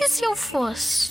E se eu fosse?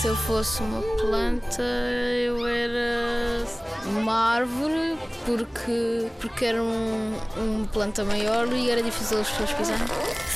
Se eu fosse uma planta, eu era uma árvore porque, porque era um, uma planta maior e era difícil as pessoas pisarem.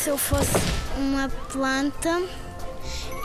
Se eu fosse uma planta,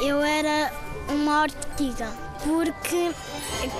eu era uma ortiga. Porque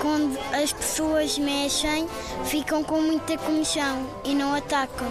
quando as pessoas mexem, ficam com muita comichão e não atacam.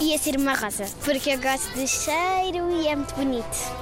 Ia ser uma rosa, porque eu gosto de cheiro e é muito bonito.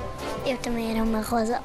Eu também era uma rosa